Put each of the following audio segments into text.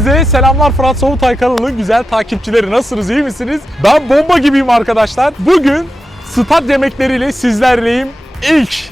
Hepinize selamlar Fırat Soğutay kanalının güzel takipçileri. Nasılsınız, iyi misiniz? Ben bomba gibiyim arkadaşlar. Bugün stat yemekleriyle sizlerleyim. İlk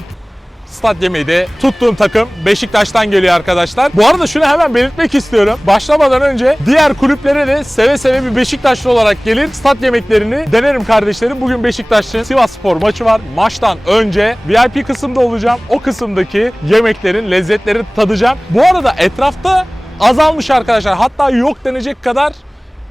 stat yemeği de tuttuğum takım Beşiktaş'tan geliyor arkadaşlar. Bu arada şunu hemen belirtmek istiyorum. Başlamadan önce diğer kulüplere de seve seve bir Beşiktaşlı olarak gelir. Stat yemeklerini denerim kardeşlerim. Bugün Beşiktaş'ın Sivas Spor maçı var. Maçtan önce VIP kısımda olacağım. O kısımdaki yemeklerin lezzetlerini tadacağım. Bu arada etrafta azalmış arkadaşlar. Hatta yok denecek kadar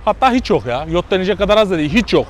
hatta hiç yok ya. Yok denecek kadar az da değil. Hiç yok.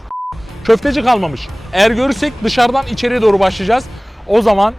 Köfteci kalmamış. Eğer görürsek dışarıdan içeriye doğru başlayacağız. O zaman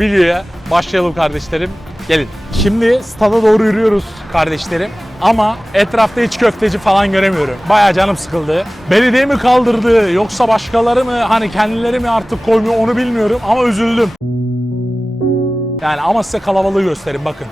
videoya başlayalım kardeşlerim. Gelin. Şimdi stada doğru yürüyoruz kardeşlerim. Ama etrafta hiç köfteci falan göremiyorum. Bayağı canım sıkıldı. Belediye mi kaldırdı yoksa başkaları mı hani kendileri mi artık koymuyor onu bilmiyorum ama üzüldüm. Yani ama size kalabalığı göstereyim bakın.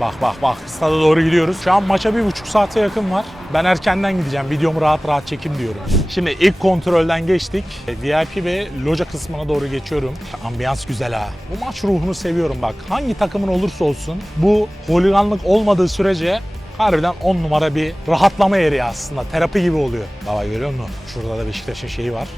Bak bak bak stada doğru gidiyoruz. Şu an maça bir buçuk saate yakın var. Ben erkenden gideceğim. Videomu rahat rahat çekim diyorum. Şimdi ilk kontrolden geçtik. VIP ve loca kısmına doğru geçiyorum. Ambiyans güzel ha. Bu maç ruhunu seviyorum bak. Hangi takımın olursa olsun bu holiganlık olmadığı sürece harbiden 10 numara bir rahatlama yeri aslında. Terapi gibi oluyor. Baba görüyor musun? Şurada da Beşiktaş'ın şeyi var.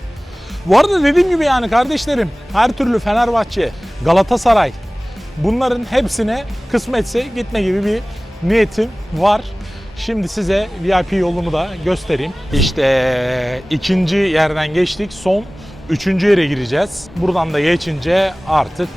Bu arada dediğim gibi yani kardeşlerim her türlü Fenerbahçe, Galatasaray, Bunların hepsine kısmetse gitme gibi bir niyetim var. Şimdi size VIP yolunu da göstereyim. İşte ikinci yerden geçtik. Son üçüncü yere gireceğiz. Buradan da geçince artık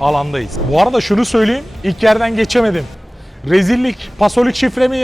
alandayız. Bu arada şunu söyleyeyim. ilk yerden geçemedim. Rezillik, pasolik şifremi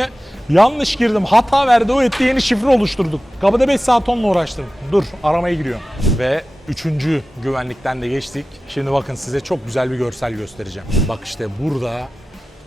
yanlış girdim. Hata verdi o etti yeni şifre oluşturduk. Kapıda 5 saat onunla uğraştım. Dur aramaya giriyorum. Ve üçüncü güvenlikten de geçtik. Şimdi bakın size çok güzel bir görsel göstereceğim. Bak işte burada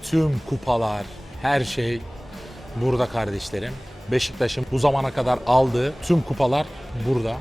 tüm kupalar, her şey burada kardeşlerim. Beşiktaş'ın bu zamana kadar aldığı tüm kupalar burada.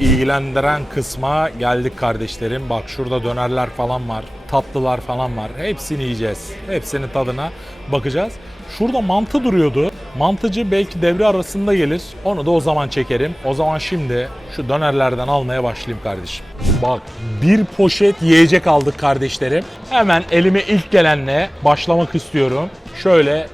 İlgilendiren kısma geldik kardeşlerim. Bak şurada dönerler falan var, tatlılar falan var. Hepsini yiyeceğiz. Hepsinin tadına bakacağız. Şurada mantı duruyordu. Mantıcı belki devre arasında gelir. Onu da o zaman çekerim. O zaman şimdi şu dönerlerden almaya başlayayım kardeşim. Bak bir poşet yiyecek aldık kardeşlerim. Hemen elime ilk gelenle başlamak istiyorum. Şöyle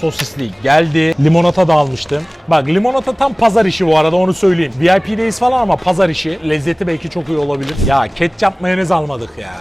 sosisli geldi. Limonata da almıştım. Bak limonata tam pazar işi bu arada onu söyleyeyim. VIP'deyiz falan ama pazar işi. Lezzeti belki çok iyi olabilir. Ya ketçap mayonez almadık ya.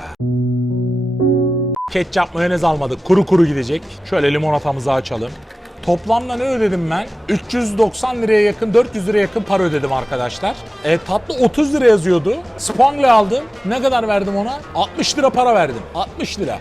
Ketçap mayonez almadık. Kuru kuru gidecek. Şöyle limonatamızı açalım. Toplamda ne ödedim ben? 390 liraya yakın, 400 liraya yakın para ödedim arkadaşlar. E, tatlı 30 lira yazıyordu. Spangle aldım. Ne kadar verdim ona? 60 lira para verdim. 60 lira.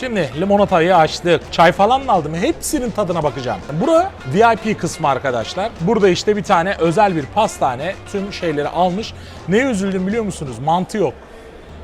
Şimdi limonatayı açtık. Çay falan da aldım. Hepsinin tadına bakacağım. Bura VIP kısmı arkadaşlar. Burada işte bir tane özel bir pastane tüm şeyleri almış. Neye üzüldüm biliyor musunuz? Mantı yok.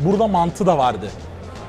Burada mantı da vardı.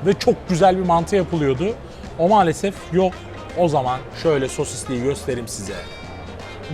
Ve çok güzel bir mantı yapılıyordu. O maalesef yok. O zaman şöyle sosisliği göstereyim size.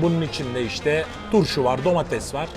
Bunun içinde işte turşu var, domates var.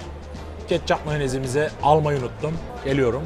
Ketçap mayonezimizi almayı unuttum. Geliyorum.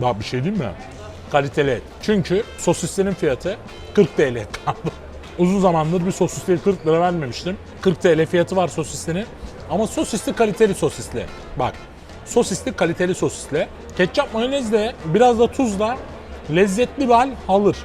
Daha bir şey değil mi? Kaliteli et. Çünkü sosislerin fiyatı 40 TL. Uzun zamandır bir sosisliğe 40 lira vermemiştim. 40 TL fiyatı var sosislerin. Ama sosisli kaliteli sosisli. Bak sosisli kaliteli sosisli. Ketçap mayonezle biraz da tuzla lezzetli bir hal alır.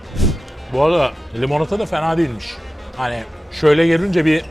Bu arada limonata da fena değilmiş. Hani şöyle görünce bir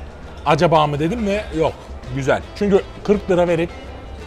acaba mı dedim de yok. Güzel. Çünkü 40 lira verip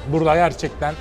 burada gerçekten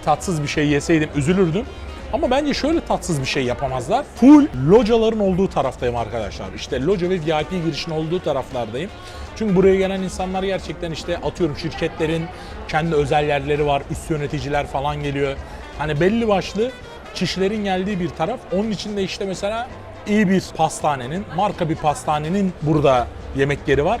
tatsız bir şey yeseydim üzülürdüm. Ama bence şöyle tatsız bir şey yapamazlar. Full locaların olduğu taraftayım arkadaşlar. İşte loca ve VIP girişin olduğu taraflardayım. Çünkü buraya gelen insanlar gerçekten işte atıyorum şirketlerin kendi özel yerleri var. Üst yöneticiler falan geliyor. Hani belli başlı kişilerin geldiği bir taraf. Onun için de işte mesela iyi bir pastanenin, marka bir pastanenin burada yemekleri var.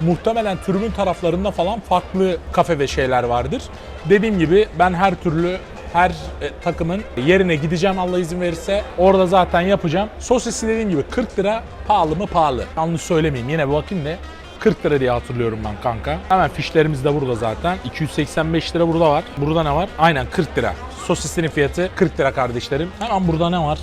Muhtemelen tribün taraflarında falan farklı kafe ve şeyler vardır. Dediğim gibi ben her türlü her e, takımın yerine gideceğim Allah izin verirse. Orada zaten yapacağım. Sosisi dediğim gibi 40 lira pahalı mı pahalı. Yanlış söylemeyeyim yine bakayım da 40 lira diye hatırlıyorum ben kanka. Hemen fişlerimiz de burada zaten. 285 lira burada var. Burada ne var? Aynen 40 lira. Sosisinin fiyatı 40 lira kardeşlerim. Hemen burada ne var?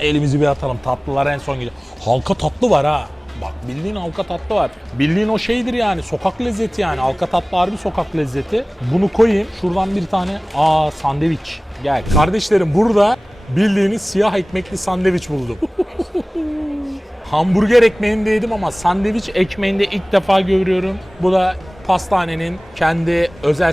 Elimizi bir atalım. Tatlılar en son gidiyor. Halka tatlı var ha. Bak bildiğin halka tatlı var. Bildiğin o şeydir yani sokak lezzeti yani. Halka tatlı harbi sokak lezzeti. Bunu koyayım. Şuradan bir tane aa sandviç. Gel. Kardeşlerim burada bildiğiniz siyah ekmekli sandviç buldum. Hamburger ekmeğinde yedim ama sandviç ekmeğinde ilk defa görüyorum. Bu da pastanenin kendi özel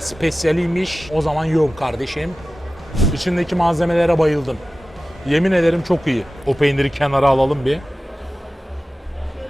spesiyaliymiş. O zaman yiyorum kardeşim. İçindeki malzemelere bayıldım. Yemin ederim çok iyi. O peyniri kenara alalım bir.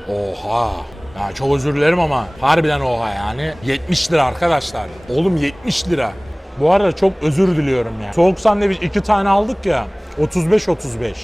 Oha. Ya çok özür dilerim ama harbiden oha yani. 70 lira arkadaşlar. Oğlum 70 lira. Bu arada çok özür diliyorum ya. Soğuk sandviç iki tane aldık ya. 35-35.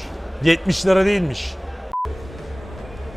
70 lira değilmiş.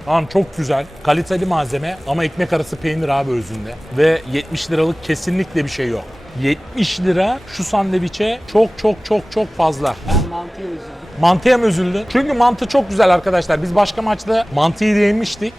Tamam çok güzel. Kaliteli malzeme ama ekmek arası peynir abi özünde. Ve 70 liralık kesinlikle bir şey yok. 70 lira şu sandviçe çok çok çok çok fazla. Ben mantıya üzüldüm. Mantıya mı üzüldün? Çünkü mantı çok güzel arkadaşlar. Biz başka maçta mantıyı yemiştik.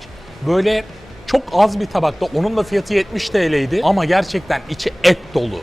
Böyle çok az bir tabakta. Onun da fiyatı 70 TL'ydi. Ama gerçekten içi et dolu.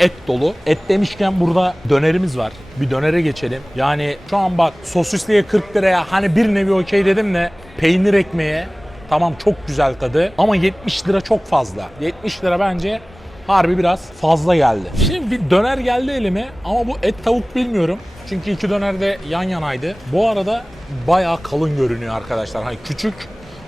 Et dolu. Et demişken burada dönerimiz var. Bir dönere geçelim. Yani şu an bak sosisliye 40 liraya hani bir nevi okey dedim de peynir ekmeğe tamam çok güzel tadı ama 70 lira çok fazla. 70 lira bence harbi biraz fazla geldi. Şimdi bir döner geldi elime ama bu et tavuk bilmiyorum. Çünkü iki döner de yan yanaydı. Bu arada bayağı kalın görünüyor arkadaşlar. Hani küçük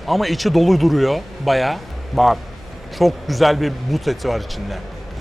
ama içi dolu duruyor bayağı. Bak çok güzel bir but eti var içinde.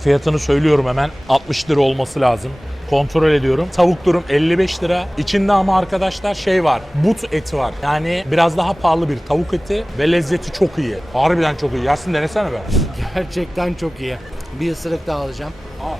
Fiyatını söylüyorum hemen. 60 lira olması lazım. Kontrol ediyorum. Tavuk durum 55 lira. İçinde ama arkadaşlar şey var. But eti var. Yani biraz daha pahalı bir tavuk eti ve lezzeti çok iyi. Harbiden çok iyi. Yasin denesene be. Gerçekten çok iyi. Bir ısırık daha alacağım. Al.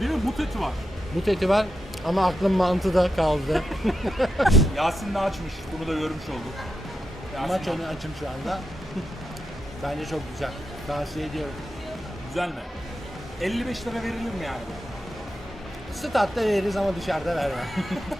Bir de but eti var. Bu eti var ama aklım mantıda kaldı. Yasin de açmış. Bunu da görmüş olduk. Yasin Maç önü açım şu anda. Bence çok güzel. Tavsiye ediyorum. güzel mi? 55 lira verilir mi yani? Statta veririz ama dışarıda verme.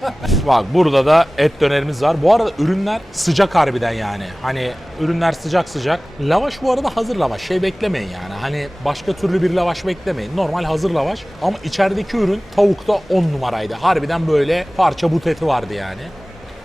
Bak burada da et dönerimiz var. Bu arada ürünler sıcak harbiden yani. Hani ürünler sıcak sıcak. Lavaş bu arada hazır lavaş. Şey beklemeyin yani. Hani başka türlü bir lavaş beklemeyin. Normal hazır lavaş. Ama içerideki ürün tavukta 10 numaraydı. Harbiden böyle parça but eti vardı yani.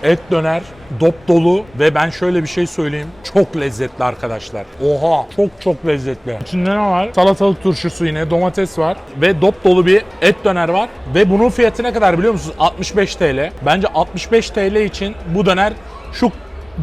Et döner, dop dolu ve ben şöyle bir şey söyleyeyim. Çok lezzetli arkadaşlar. Oha çok çok lezzetli. İçinde ne var? Salatalık turşusu yine, domates var ve dop dolu bir et döner var. Ve bunun fiyatı ne kadar biliyor musunuz? 65 TL. Bence 65 TL için bu döner şu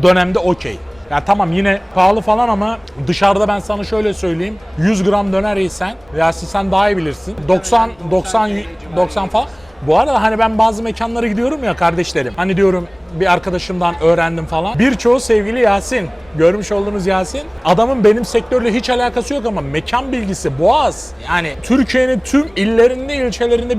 dönemde okey. Ya tamam yine pahalı falan ama dışarıda ben sana şöyle söyleyeyim. 100 gram döner yesen, Yasin sen daha iyi bilirsin. 90 90 90 falan. Bu arada hani ben bazı mekanlara gidiyorum ya kardeşlerim. Hani diyorum bir arkadaşımdan öğrendim falan. Birçoğu sevgili Yasin. Görmüş olduğunuz Yasin. Adamın benim sektörle hiç alakası yok ama mekan bilgisi boğaz. Yani Türkiye'nin tüm illerinde, ilçelerinde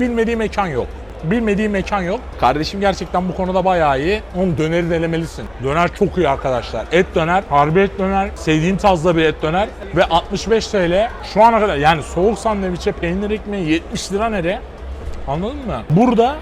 bilmediği mekan yok. Bilmediği mekan yok. Kardeşim gerçekten bu konuda bayağı iyi. Onun döneri denemelisin. Döner çok iyi arkadaşlar. Et döner, harbi et döner, sevdiğim tarzda bir et döner ve 65 TL şu ana kadar yani soğuk sandviçe peynir ekmeği 70 lira nere? Anladın mı? Burada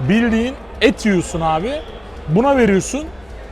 bildiğin et yiyorsun abi. Buna veriyorsun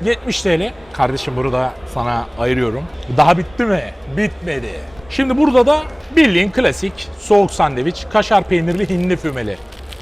70 TL. Kardeşim burada sana ayırıyorum. Daha bitti mi? Bitmedi. Şimdi burada da bildiğin klasik soğuk sandviç, kaşar peynirli hindi fümeli.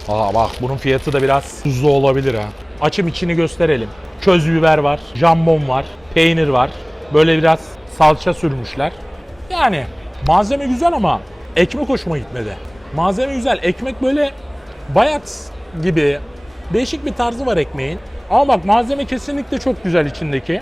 Aa bak bunun fiyatı da biraz tuzlu olabilir ha. Açım içini gösterelim. Köz biber var, jambon var, peynir var. Böyle biraz salça sürmüşler. Yani malzeme güzel ama ekmek hoşuma gitmedi. Malzeme güzel. Ekmek böyle bayat gibi değişik bir tarzı var ekmeğin. Ama bak malzeme kesinlikle çok güzel içindeki.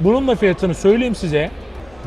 Bunun da fiyatını söyleyeyim size.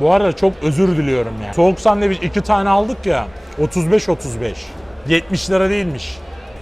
Bu arada çok özür diliyorum ya. Soğuk sandviç iki tane aldık ya. 35-35. 70 lira değilmiş.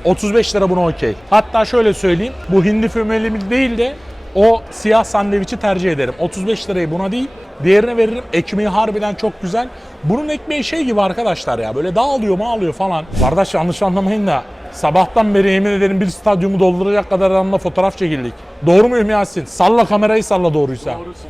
35 lira buna okey. Hatta şöyle söyleyeyim. Bu hindi fümeli değil de o siyah sandviçi tercih ederim. 35 lirayı buna değil. Diğerine veririm. Ekmeği harbiden çok güzel. Bunun ekmeği şey gibi arkadaşlar ya. Böyle dağılıyor mağılıyor falan. Kardeş yanlış anlamayın da. Sabahtan beri yemin ederim bir stadyumu dolduracak kadar adamla fotoğraf çekildik. Doğru muyum Yasin? Salla kamerayı salla doğruysa. Doğrusun.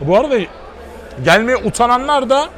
Bu arada gelmeye utananlar da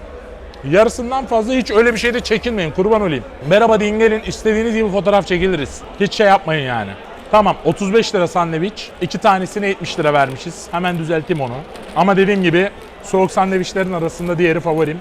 yarısından fazla hiç öyle bir şeyde çekinmeyin kurban olayım. Merhaba deyin gelin istediğiniz gibi fotoğraf çekiliriz. Hiç şey yapmayın yani. Tamam 35 lira sandviç. iki tanesine 70 lira vermişiz. Hemen düzelteyim onu. Ama dediğim gibi soğuk sandviçlerin arasında diğeri favorim.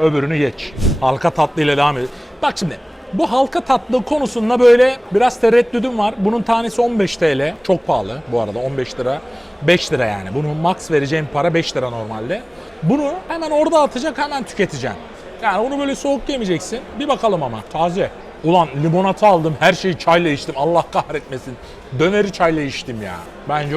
Öbürünü geç. Halka tatlı ile devam edelim. Bak şimdi bu halka tatlı konusunda böyle biraz tereddüdüm var. Bunun tanesi 15 TL. Çok pahalı bu arada 15 lira. 5 lira yani. Bunun max vereceğim para 5 lira normalde. Bunu hemen orada atacak hemen tüketeceksin. Yani onu böyle soğuk yemeyeceksin. Bir bakalım ama taze. Ulan limonata aldım. Her şeyi çayla içtim. Allah kahretmesin. Döneri çayla içtim ya. Bence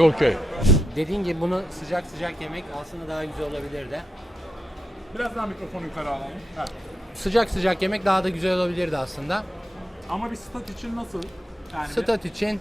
okey. Dediğin gibi bunu sıcak sıcak yemek aslında daha güzel olabilirdi. Biraz daha mikrofonu yukarı alalım. Sıcak sıcak yemek daha da güzel olabilirdi aslında. Ama bir stat için nasıl? Yani Stat için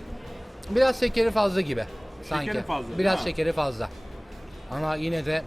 biraz şekeri fazla gibi. Sanki. fazla, Biraz mi? şekeri fazla. Ama yine de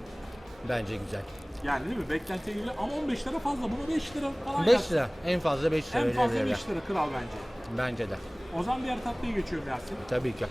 bence güzel. Yani değil mi? Beklentiye göre ama 15 lira fazla. Bunu 5 lira falan 5 lira. En fazla 5 lira En fazla 5 verebilirler. lira kral bence. Bence de. O zaman diğer tatlıya geçiyorum Yasin. Tabii ki.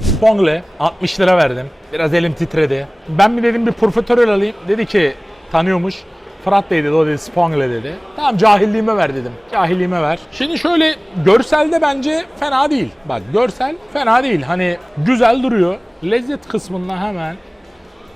Spongle 60 lira verdim. Biraz elim titredi. Ben bir dedim bir profiterol alayım. Dedi ki tanıyormuş. Fırat Bey dedi o dedi Spongle dedi. Tamam cahilliğime ver dedim. Cahilliğime ver. Şimdi şöyle görselde bence fena değil. Bak görsel fena değil. Hani güzel duruyor. Lezzet kısmında hemen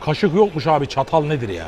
kaşık yokmuş abi çatal nedir ya?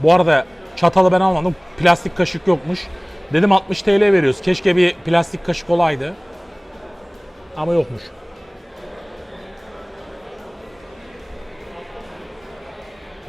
Bu arada çatalı ben almadım. Plastik kaşık yokmuş. Dedim 60 TL veriyoruz. Keşke bir plastik kaşık olaydı. Ama yokmuş.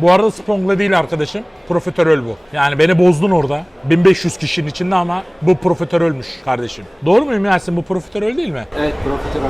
Bu arada Spongler değil arkadaşım. Profiterol bu. Yani beni bozdun orada. 1500 kişinin içinde ama bu profiterolmüş kardeşim. Doğru muyum Yasin? Bu profiterol değil mi? Evet profiterol.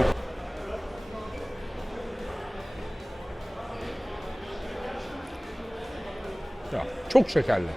Ya, çok şekerli.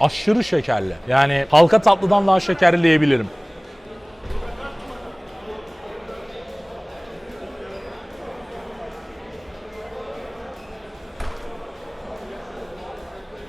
Aşırı şekerli. Yani halka tatlıdan daha şekerli diyebilirim.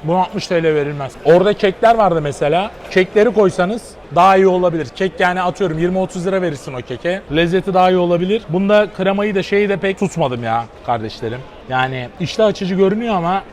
Buna 60 TL verilmez. Orada kekler vardı mesela. Kekleri koysanız daha iyi olabilir. Kek yani atıyorum 20-30 lira verirsin o keke. Lezzeti daha iyi olabilir. Bunda kremayı da şeyi de pek tutmadım ya kardeşlerim. Yani iştah açıcı görünüyor ama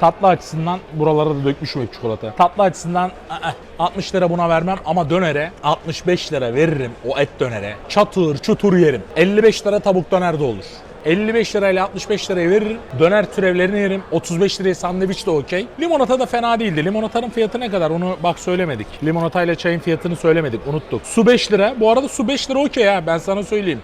Tatlı açısından buralara da dökmüşüm hep çikolata. Tatlı açısından ı-ı, 60 lira buna vermem ama dönere 65 lira veririm o et dönere. Çatır çutur yerim. 55 lira tavuk döner de olur. 55 lirayla 65 liraya veririm. Döner türevlerini yerim. 35 liraya sandviç de okey. Limonata da fena değildi. Limonatanın fiyatı ne kadar onu bak söylemedik. Limonatayla çayın fiyatını söylemedik. Unuttuk. Su 5 lira. Bu arada su 5 lira okey ha ben sana söyleyeyim.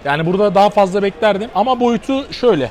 Yani burada daha fazla beklerdim. Ama boyutu şöyle.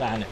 Yani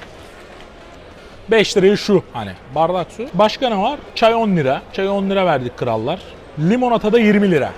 5 liraya şu hani bardak su. Başka ne var? Çay 10 lira. Çay 10 lira verdik krallar. Limonata da 20 lira.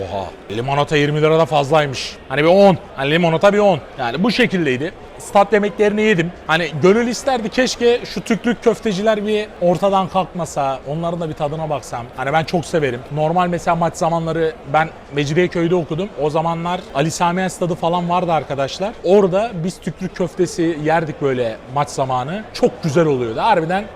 Oha. Limonata 20 lira da fazlaymış. Hani bir 10. Hani limonata bir 10. Yani bu şekildeydi. Stat yemeklerini yedim. Hani gönül isterdi keşke şu tüklük köfteciler bir ortadan kalkmasa. Onların da bir tadına baksam. Hani ben çok severim. Normal mesela maç zamanları ben Mecidiyeköy'de okudum. O zamanlar Ali Sami stadı falan vardı arkadaşlar. Orada biz tüklük köftesi yerdik böyle maç zamanı. Çok güzel oluyordu harbiden.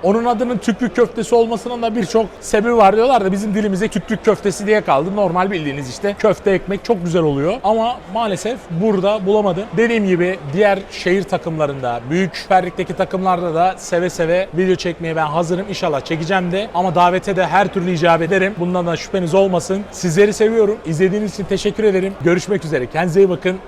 Onun adının tüklük köftesi olmasının da birçok sebebi var diyorlar da bizim dilimize tüklük köftesi diye kaldı. Normal bildiğiniz işte köfte ekmek çok güzel oluyor. Ama maalesef burada bulamadım. Dediğim gibi diğer şehir takımlarında, büyük Süper takımlarda da seve seve video çekmeye ben hazırım. İnşallah çekeceğim de ama davete de her türlü icap ederim. Bundan da şüpheniz olmasın. Sizleri seviyorum. İzlediğiniz için teşekkür ederim. Görüşmek üzere. Kendinize iyi bakın.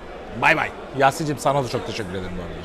Bay bay. Yasin'cim sana da çok teşekkür ederim bu arada.